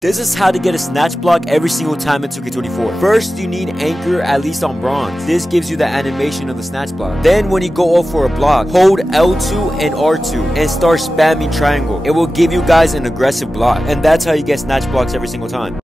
This is how to get a snatch block every single time in 2K24. First, you need anchor at least on bronze. This gives you the animation of the snatch block. Then when you go off for a block, hold L2 and R2 and start spamming triangle. It will give you guys an aggressive block. And that's how you get snatch blocks every single time.